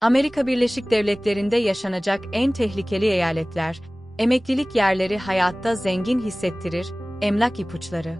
Amerika Birleşik Devletleri'nde yaşanacak en tehlikeli eyaletler, emeklilik yerleri hayatta zengin hissettirir, emlak ipuçları.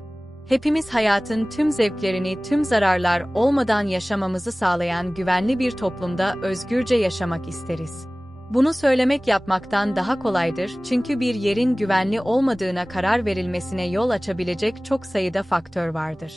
Hepimiz hayatın tüm zevklerini tüm zararlar olmadan yaşamamızı sağlayan güvenli bir toplumda özgürce yaşamak isteriz. Bunu söylemek yapmaktan daha kolaydır çünkü bir yerin güvenli olmadığına karar verilmesine yol açabilecek çok sayıda faktör vardır.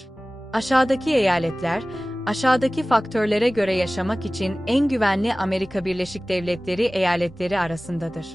Aşağıdaki eyaletler, aşağıdaki faktörlere göre yaşamak için en güvenli Amerika Birleşik Devletleri eyaletleri arasındadır.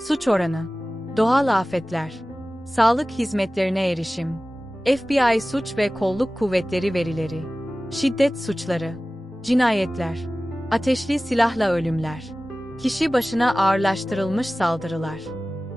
Suç oranı, doğal afetler, sağlık hizmetlerine erişim, FBI suç ve kolluk kuvvetleri verileri, şiddet suçları, cinayetler, ateşli silahla ölümler, kişi başına ağırlaştırılmış saldırılar,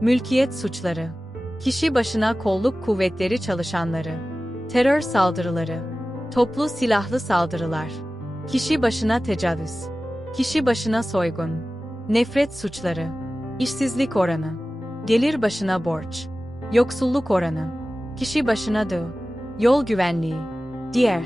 mülkiyet suçları, kişi başına kolluk kuvvetleri çalışanları, terör saldırıları, toplu silahlı saldırılar, kişi başına tecavüz, kişi başına soygun, nefret suçları, işsizlik oranı, gelir başına borç, yoksulluk oranı, kişi başına dağ, yol güvenliği, diğer.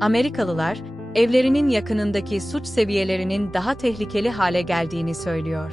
Amerikalılar, evlerinin yakınındaki suç seviyelerinin daha tehlikeli hale geldiğini söylüyor.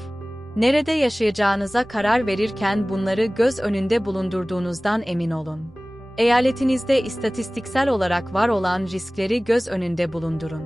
Nerede yaşayacağınıza karar verirken bunları göz önünde bulundurduğunuzdan emin olun. Eyaletinizde istatistiksel olarak var olan riskleri göz önünde bulundurun.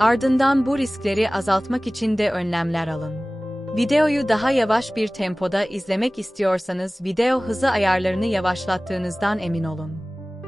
Ardından bu riskleri azaltmak için de önlemler alın. Videoyu daha yavaş bir tempoda izlemek istiyorsanız video hızı ayarlarını yavaşlattığınızdan emin olun.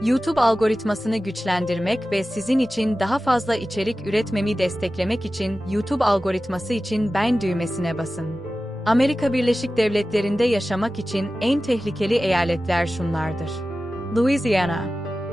YouTube algoritmasını güçlendirmek ve sizin için daha fazla içerik üretmemi desteklemek için YouTube algoritması için beğen düğmesine basın. Amerika Birleşik Devletleri'nde yaşamak için en tehlikeli eyaletler şunlardır. Louisiana,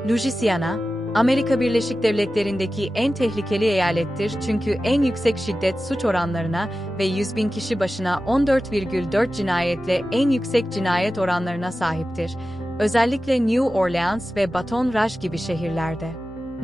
Louisiana, Amerika Birleşik Devletleri'ndeki en tehlikeli eyalettir çünkü en yüksek şiddet suç oranlarına ve 100 bin kişi başına 14,4 cinayetle en yüksek cinayet oranlarına sahiptir. Özellikle New Orleans ve Baton Rouge gibi şehirlerde.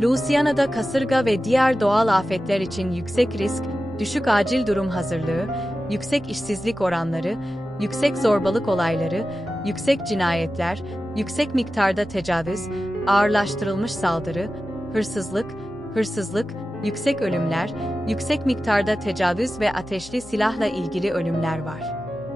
Louisiana'da kasırga ve diğer doğal afetler için yüksek risk, düşük acil durum hazırlığı, yüksek işsizlik oranları, yüksek zorbalık olayları, yüksek cinayetler, yüksek miktarda tecavüz, ağırlaştırılmış saldırı, hırsızlık, hırsızlık, yüksek ölümler, yüksek miktarda tecavüz ve ateşli silahla ilgili ölümler var.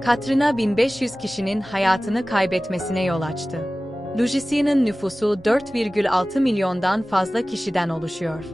Katrina 1500 kişinin hayatını kaybetmesine yol açtı. Louisiana'nın nüfusu 4,6 milyondan fazla kişiden oluşuyor.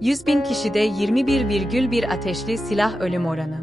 100 bin kişide 21,1 ateşli silah ölüm oranı.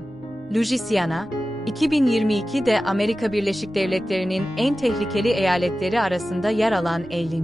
Louisiana, 2022'de Amerika Birleşik Devletleri'nin en tehlikeli eyaletleri arasında yer alan 50.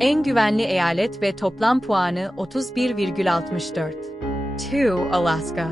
En güvenli eyalet ve toplam puanı 31,64. 2. Alaska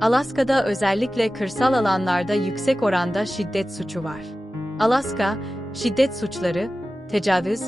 Alaska'da özellikle kırsal alanlarda yüksek oranda şiddet suçu var. Alaska, şiddet suçları, tecavüz,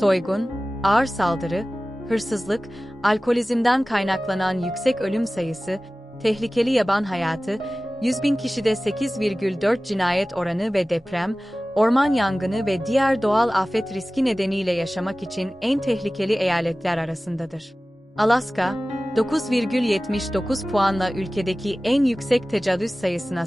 soygun, ağır saldırı, hırsızlık, alkolizmden kaynaklanan yüksek ölüm sayısı, tehlikeli yaban hayatı, 100 bin kişide 8,4 cinayet oranı ve deprem, orman yangını ve diğer doğal afet riski nedeniyle yaşamak için en tehlikeli eyaletler arasındadır. Alaska, 9,79 puanla ülkedeki en yüksek tecavüz sayısına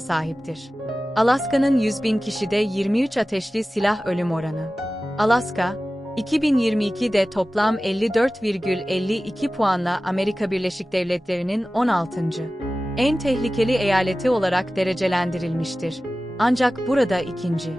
sahiptir. Alaska'nın 100 bin kişide 23 ateşli silah ölüm oranı. Alaska, 2022'de toplam 54,52 puanla Amerika Birleşik Devletleri'nin 16 en tehlikeli eyaleti olarak derecelendirilmiştir. Ancak burada ikinci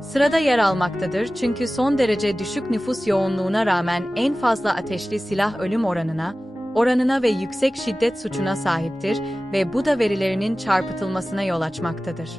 sırada yer almaktadır çünkü son derece düşük nüfus yoğunluğuna rağmen en fazla ateşli silah ölüm oranına, oranına ve yüksek şiddet suçuna sahiptir ve bu da verilerinin çarpıtılmasına yol açmaktadır.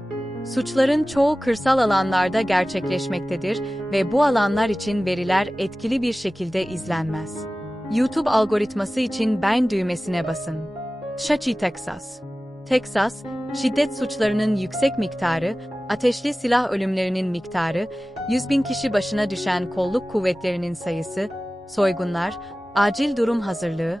Suçların çoğu kırsal alanlarda gerçekleşmektedir ve bu alanlar için veriler etkili bir şekilde izlenmez. YouTube algoritması için beğen düğmesine basın. Shachi, Texas. Texas, şiddet suçlarının yüksek miktarı, ateşli silah ölümlerinin miktarı, 100 bin kişi başına düşen kolluk kuvvetlerinin sayısı, soygunlar, acil durum hazırlığı,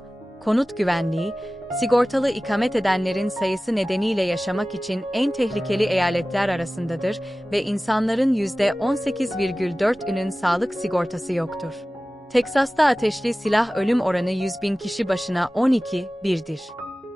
konut güvenliği, sigortalı ikamet edenlerin sayısı nedeniyle yaşamak için en tehlikeli eyaletler arasındadır ve insanların %18,4'ünün sağlık sigortası yoktur. Teksas'ta ateşli silah ölüm oranı 100 bin kişi başına 12, 1'dir.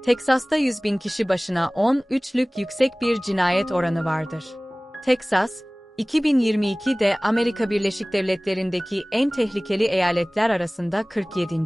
Teksas'ta 100 bin kişi başına 13'lük yüksek bir cinayet oranı vardır. Teksas, 2022'de Amerika Birleşik Devletleri'ndeki en tehlikeli eyaletler arasında 47.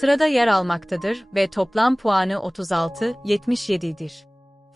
Sırada yer almaktadır ve toplam puanı 36-77'dir.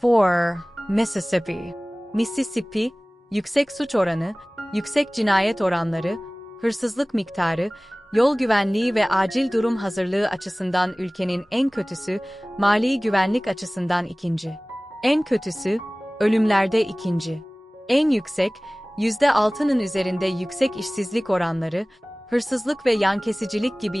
4. Mississippi Mississippi, yüksek suç oranı, yüksek cinayet oranları, hırsızlık miktarı, yol güvenliği ve acil durum hazırlığı açısından ülkenin en kötüsü, mali güvenlik açısından ikinci. En kötüsü, ölümlerde ikinci. En yüksek, %6'nın üzerinde yüksek işsizlik oranları, hırsızlık ve yan kesicilik gibi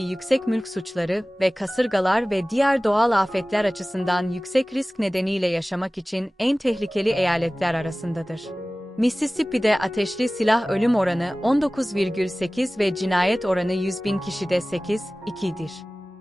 yüksek mülk suçları ve kasırgalar ve diğer doğal afetler açısından yüksek risk nedeniyle yaşamak için en tehlikeli eyaletler arasındadır. Mississippi'de ateşli silah ölüm oranı 19,8 ve cinayet oranı 100 bin kişide 8,2'dir.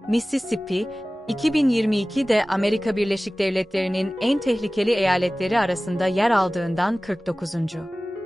Mississippi, 2022'de Amerika Birleşik Devletleri'nin en tehlikeli eyaletleri arasında yer aldığından 49.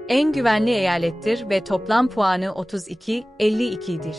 En güvenli eyalettir ve toplam puanı 32-52'dir.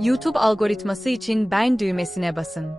YouTube algoritması için beğen düğmesine basın.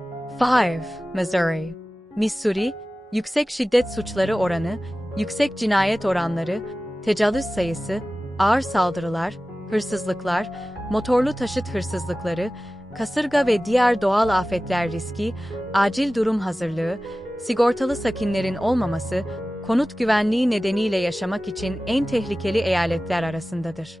5. Missouri Missouri, yüksek şiddet suçları oranı, yüksek cinayet oranları, tecavüz sayısı, ağır saldırılar, hırsızlıklar, motorlu taşıt hırsızlıkları, kasırga ve diğer doğal afetler riski, acil durum hazırlığı, sigortalı sakinlerin olmaması, konut güvenliği nedeniyle yaşamak için en tehlikeli eyaletler arasındadır.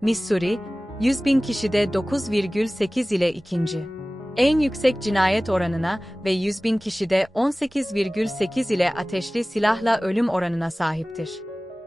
Missouri, 100 bin kişide 9,8 ile ikinci. En yüksek cinayet oranına ve 100 bin kişide 18,8 ile ateşli silahla ölüm oranına sahiptir.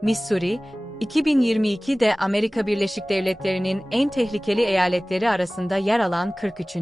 Missouri, 2022'de Amerika Birleşik Devletleri'nin en tehlikeli eyaletleri arasında yer alan 43.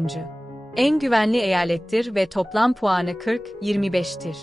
En güvenli eyalettir ve toplam puanı 40-25'tir.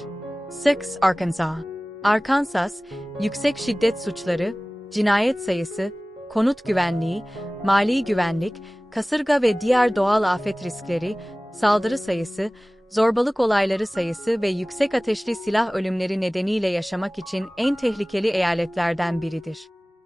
6. Arkansas Arkansas, yüksek şiddet suçları, cinayet sayısı, konut güvenliği, mali güvenlik, kasırga ve diğer doğal afet riskleri, saldırı sayısı, zorbalık olayları sayısı ve yüksek ateşli silah ölümleri nedeniyle yaşamak için en tehlikeli eyaletlerden biridir.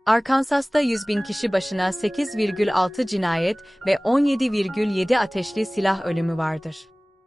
Arkansas'ta 100 bin kişi başına 8,6 cinayet ve 17,7 ateşli silah ölümü vardır.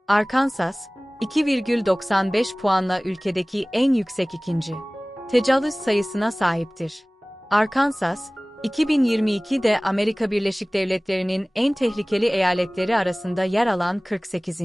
Arkansas, 2,95 puanla ülkedeki en yüksek ikinci. Tecavüz sayısına sahiptir. Arkansas, 2022'de Amerika Birleşik Devletleri'nin en tehlikeli eyaletleri arasında yer alan 48.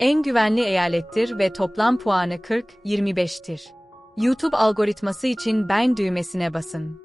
En güvenli eyalettir ve toplam puanı 40-25'tir. YouTube algoritması için beğen düğmesine basın.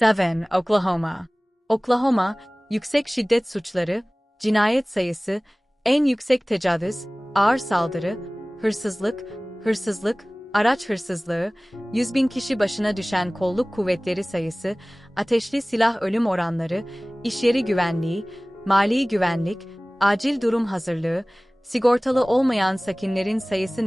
7. Oklahoma Oklahoma, yüksek şiddet suçları, cinayet sayısı, en yüksek tecavüz, ağır saldırı, hırsızlık, hırsızlık, araç hırsızlığı, 100 bin kişi başına düşen kolluk kuvvetleri sayısı, ateşli silah ölüm oranları, işyeri güvenliği, mali güvenlik, acil durum hazırlığı, sigortalı olmayan sakinlerin sayısı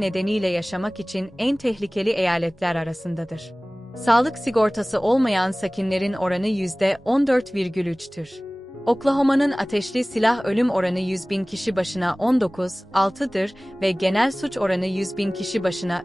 nedeniyle yaşamak için en tehlikeli eyaletler arasındadır. Sağlık sigortası olmayan sakinlerin oranı %14,3'tür. Oklahoma'nın ateşli silah ölüm oranı 100 bin kişi başına 19,6'dır ve genel suç oranı 100 bin kişi başına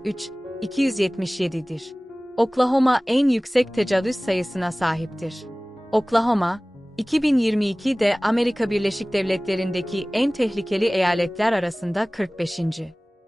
3,277'dir. Oklahoma en yüksek tecavüz sayısına sahiptir. Oklahoma, 2022'de Amerika Birleşik Devletleri'ndeki en tehlikeli eyaletler arasında 45.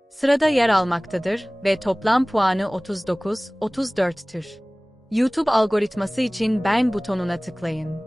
sırada yer almaktadır ve toplam puanı 39-34'tür. YouTube algoritması için beğen butonuna tıklayın.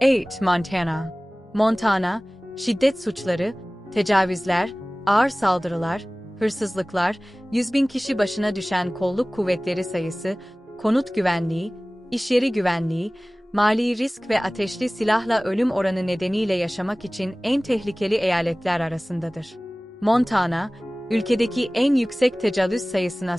8. Montana Montana, şiddet suçları, tecavüzler, ağır saldırılar, hırsızlıklar, 100 bin kişi başına düşen kolluk kuvvetleri sayısı, konut güvenliği, işyeri güvenliği, mali risk ve ateşli silahla ölüm oranı nedeniyle yaşamak için en tehlikeli eyaletler arasındadır. Montana, ülkedeki en yüksek tecavüz sayısına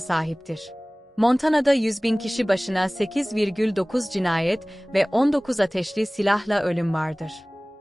sahiptir. Montana'da 100 bin kişi başına 8,9 cinayet ve 19 ateşli silahla ölüm vardır.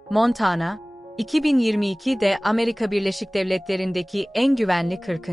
Montana, 2022'de Amerika Birleşik Devletleri'ndeki en güvenli 40.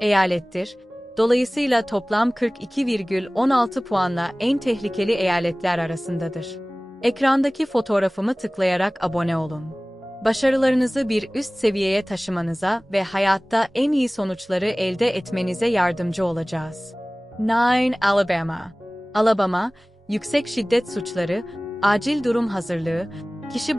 eyalettir. Dolayısıyla toplam 42,16 puanla en tehlikeli eyaletler arasındadır. Ekrandaki fotoğrafımı tıklayarak abone olun. Başarılarınızı bir üst seviyeye taşımanıza ve hayatta en iyi sonuçları elde etmenize yardımcı olacağız. 9. Alabama Alabama, yüksek şiddet suçları, acil durum hazırlığı, kişi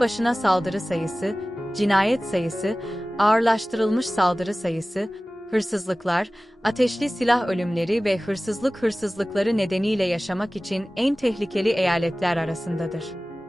başına saldırı sayısı, cinayet sayısı, ağırlaştırılmış saldırı sayısı, hırsızlıklar, ateşli silah ölümleri ve hırsızlık hırsızlıkları nedeniyle yaşamak için en tehlikeli eyaletler arasındadır.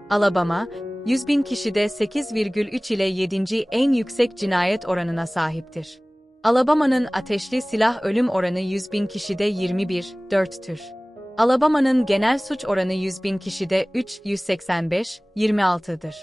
Alabama, 100 bin kişide 8,3 ile 7. en yüksek cinayet oranına sahiptir. Alabama'nın ateşli silah ölüm oranı 100 bin kişide 21,4'tür. Alabama'nın genel suç oranı 100 bin kişide 3,185,26'dır.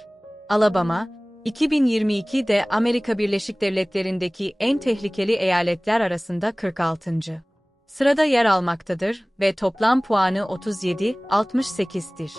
Alabama, 2022'de Amerika Birleşik Devletleri'ndeki en tehlikeli eyaletler arasında 46. sırada yer almaktadır ve toplam puanı 37-68'dir.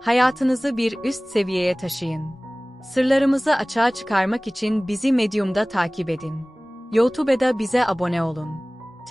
Hayatınızı bir üst seviyeye taşıyın. Sırlarımızı açığa çıkarmak için bizi Medium'da takip edin. YouTube'da bize abone olun.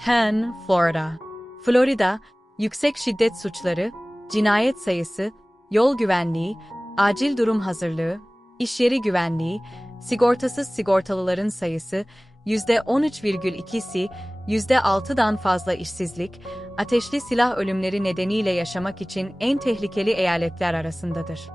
10. Florida Florida, yüksek şiddet suçları, cinayet sayısı, yol güvenliği, acil durum hazırlığı, iş yeri güvenliği, sigortasız sigortalıların sayısı, %13,2'si, %6'dan fazla işsizlik, ateşli silah ölümleri nedeniyle yaşamak için en tehlikeli eyaletler arasındadır.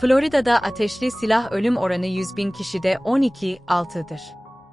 Florida'da ateşli silah ölüm oranı 100 bin kişide 12,6'dır.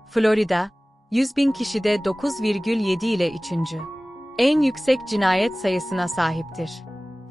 Florida, 100 bin kişide 9,7 ile 3. En yüksek cinayet sayısına sahiptir.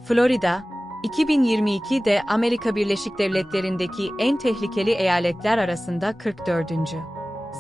Florida, 2022'de Amerika Birleşik Devletleri'ndeki en tehlikeli eyaletler arasında 44.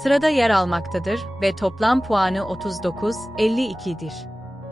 sırada yer almaktadır ve toplam puanı 39-52'dir.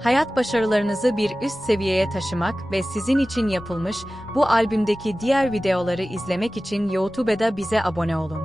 Hayat başarılarınızı bir üst seviyeye taşımak ve sizin için yapılmış bu albümdeki diğer videoları izlemek için YouTube'da bize abone olun.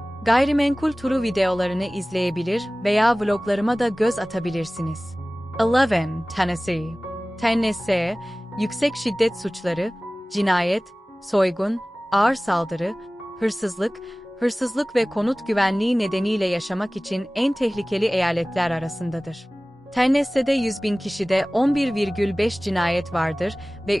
Gayrimenkul turu videolarını izleyebilir veya vloglarıma da göz atabilirsiniz. 11. Tennessee Tennessee, yüksek şiddet suçları, cinayet, soygun, ağır saldırı, hırsızlık, hırsızlık ve konut güvenliği nedeniyle yaşamak için en tehlikeli eyaletler arasındadır. Tennessee'de 100 bin kişide 11,5 cinayet vardır ve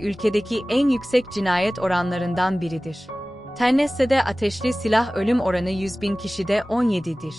ülkedeki en yüksek cinayet oranlarından biridir. Tennessee'de ateşli silah ölüm oranı 100 bin kişide 17'dir.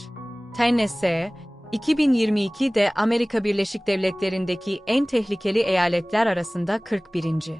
Tennessee, 2022'de Amerika Birleşik Devletleri'ndeki en tehlikeli eyaletler arasında 41.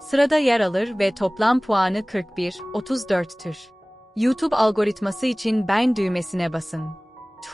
sırada yer alır ve toplam puanı 41-34'tür. YouTube algoritması için beğen düğmesine basın.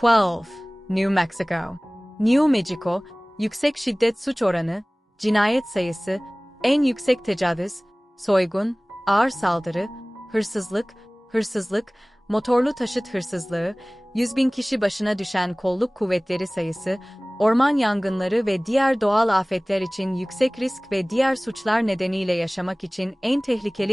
12. New Mexico New Mexico, yüksek şiddet suç oranı, cinayet sayısı, en yüksek tecavüz, soygun, ağır saldırı, hırsızlık, hırsızlık, motorlu taşıt hırsızlığı, 100 bin kişi başına düşen kolluk kuvvetleri sayısı, orman yangınları ve diğer doğal afetler için yüksek risk ve diğer suçlar nedeniyle yaşamak için en tehlikeli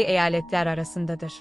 eyaletler arasındadır.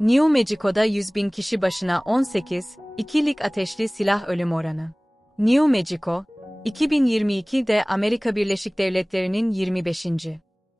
New Mexico'da 100 bin kişi başına 18, ikilik ateşli silah ölüm oranı. New Mexico, 2022'de Amerika Birleşik Devletleri'nin 25.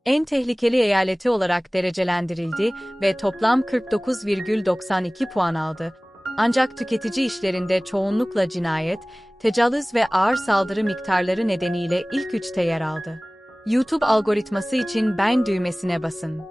en tehlikeli eyaleti olarak derecelendirildi ve toplam 49,92 puan aldı. Ancak tüketici işlerinde çoğunlukla cinayet, tecavüz ve ağır saldırı miktarları nedeniyle ilk üçte yer aldı. YouTube algoritması için beğen düğmesine basın.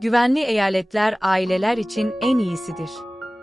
Güvenli eyaletler aileler için en iyisidir.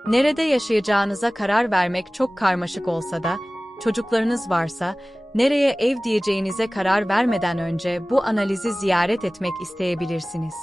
Nerede yaşayacağınıza karar vermek çok karmaşık olsa da, çocuklarınız varsa, nereye ev diyeceğinize karar vermeden önce bu analizi ziyaret etmek isteyebilirsiniz.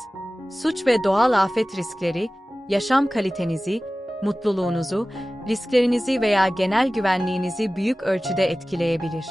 Suç ve doğal afet riskleri, yaşam kalitenizi, mutluluğunuzu, risklerinizi veya genel güvenliğinizi büyük ölçüde etkileyebilir.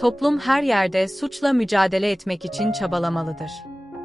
Toplum her yerde suçla mücadele etmek için çabalamalıdır.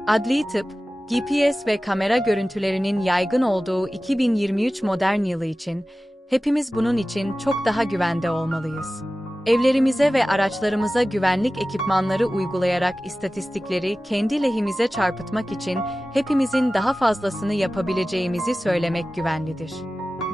Adli tıp, GPS ve kamera görüntülerinin yaygın olduğu 2023 modern yılı için, hepimiz bunun için çok daha güvende olmalıyız. Evlerimize ve araçlarımıza güvenlik ekipmanları uygulayarak istatistikleri kendi lehimize çarpıtmak için hepimizin daha fazlasını yapabileceğimizi söylemek güvenlidir.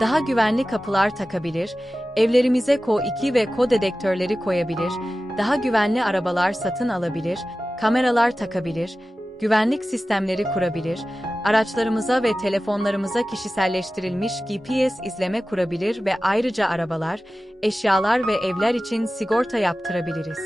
Daha güvenli kapılar takabilir, evlerimize Ko2 ve Ko dedektörleri koyabilir, daha güvenli arabalar satın alabilir, kameralar takabilir, güvenlik sistemleri kurabilir, araçlarımıza ve telefonlarımıza kişiselleştirilmiş GPS izleme kurabilir ve ayrıca arabalar, eşyalar ve evler için sigorta yaptırabiliriz.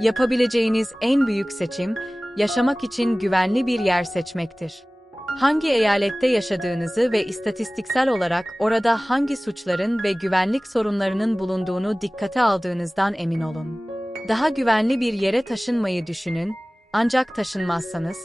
Yapabileceğiniz en büyük seçim, yaşamak için güvenli bir yer seçmektir. Hangi eyalette yaşadığınızı ve istatistiksel olarak orada hangi suçların ve güvenlik sorunlarının bulunduğunu dikkate aldığınızdan emin olun. Daha güvenli bir yere taşınmayı düşünün ancak taşınmazsanız,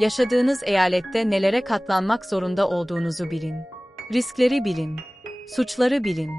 yaşadığınız eyalette nelere katlanmak zorunda olduğunuzu bilin. Riskleri bilin. Suçları bilin.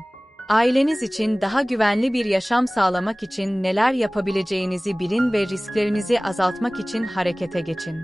Aileniz için daha güvenli bir yaşam sağlamak için neler yapabileceğinizi bilin ve risklerinizi azaltmak için harekete geçin.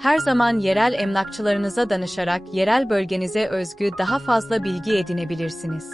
Her zaman yerel emlakçılarınıza danışarak yerel bölgenize özgü daha fazla bilgi edinebilirsiniz.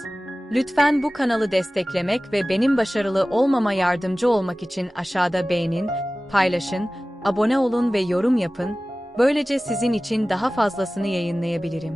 Lütfen bu kanalı desteklemek ve benim başarılı olmama yardımcı olmak için aşağıda beğenin, paylaşın, abone olun ve yorum yapın. Böylece sizin için daha fazlasını yayınlayabilirim.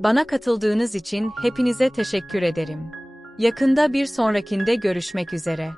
Bana katıldığınız için hepinize teşekkür ederim. Yakında bir sonrakinde görüşmek üzere.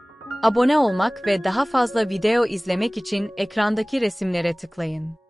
Abone olmak ve daha fazla video izlemek için ekrandaki resimlere tıklayın.